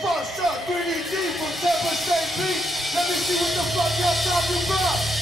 First shot, 3D from Tampa State Beat. Let me see what the fuck y'all talking about.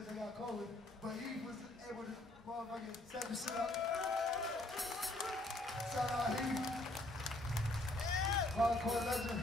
Because they got COVID. But he was able to motherfucking set the shit up. Shout out Heath. Hardcore legend.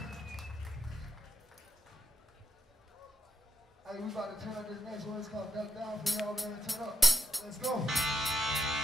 Hey, we about to turn up this next one. It's called Duck Down for y'all, man. Turn up. Let's go.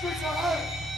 Streets are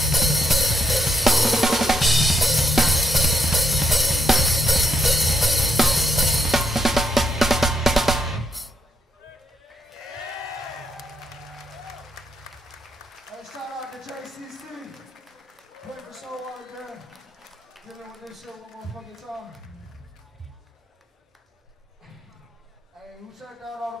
who down all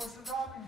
the Tsunami?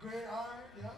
Great Iron, yep.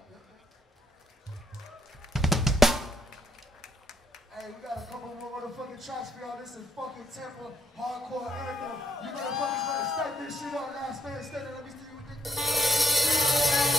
Hey, we got a couple more motherfucking tracks for y'all. This is fucking Tampa Hardcore Anthem. You motherfuckers better step this shit on last man standing. Let me see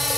you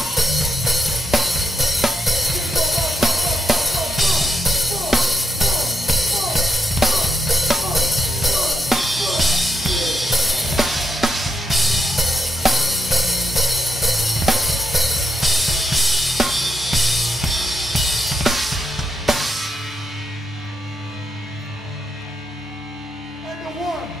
chapter 1.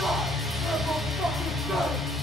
God, I'm a fucking son.